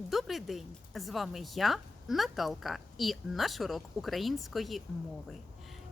Добрий день! З вами я, Наталка, і наш урок української мови.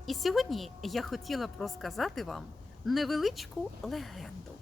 І сьогодні я хотіла б розказати вам невеличку легенду.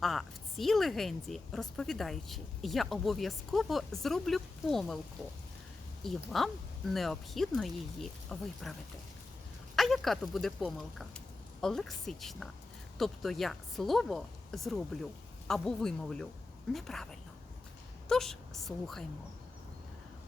А в цій легенді, розповідаючи, я обов'язково зроблю помилку, і вам необхідно її виправити. А яка то буде помилка? Лексична. Тобто я слово зроблю або вимовлю неправильно. Тож слухаймо.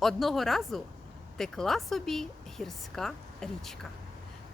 Одного разу текла собі гірська річка.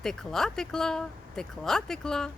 Текла, текла, текла, текла,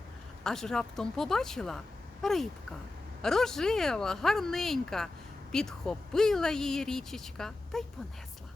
аж раптом побачила рибка, рожева, гарненька, підхопила її річечка та й понесла.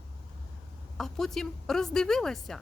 А потім роздивилася,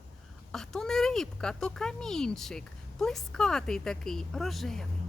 а то не рибка, то камінчик, плескатий такий, рожевий.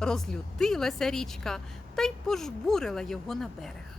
Розлютилася річка та й пожбурила його на берег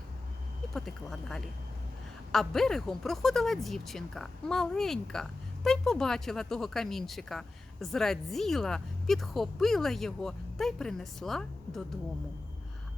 і потекла далі. А берегом проходила дівчинка, маленька, та й побачила того камінчика, зраділа, підхопила його та й принесла додому.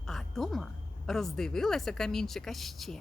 А дома роздивилася камінчика ще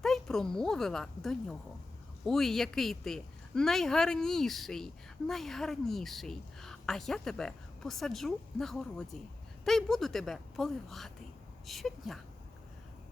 та й промовила до нього: Ой, який ти найгарніший, найгарніший, а я тебе посаджу на городі та й буду тебе поливати щодня.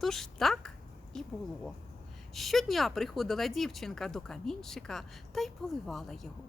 Тож так і було. Щодня приходила дівчинка до камінчика та й поливала його.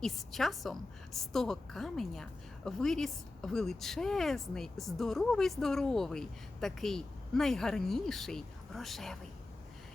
І з часом з того каменя виріс величезний, здоровий, здоровий, такий найгарніший рожевий.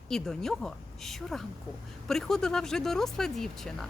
І до нього щоранку приходила вже доросла дівчина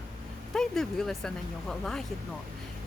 та й дивилася на нього лагідно.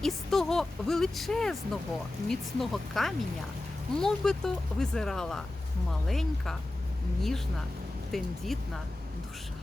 І з того величезного міцного каменя мов то визирала маленька, ніжна, тендітна душа.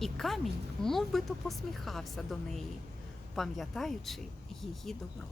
І камінь мов би то посміхався до неї, пам'ятаючи її добро.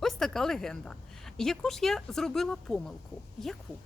Ось така легенда. Яку ж я зробила помилку? Яку?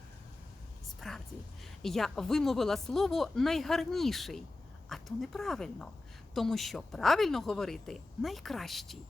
Справді, я вимовила слово найгарніший, а то неправильно, тому що правильно говорити найкращий.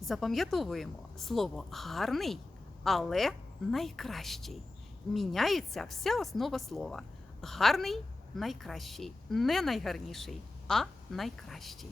Запам'ятовуємо слово гарний, але найкращий. Міняється вся основа слова. Гарний найкращий, не найгарніший, а найкращий.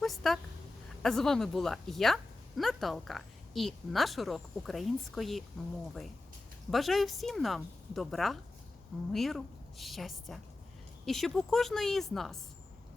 Ось так. З вами була я, Наталка, і наш урок української мови. Бажаю всім нам добра, миру, щастя. І щоб у кожної з нас,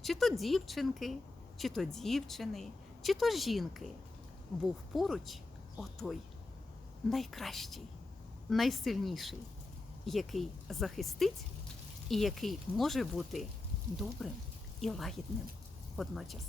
чи то дівчинки, чи то дівчини, чи то жінки, був поруч отой найкращий, найсильніший, який захистить і який може бути добрим і лагідним водночас.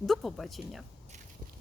До побачення!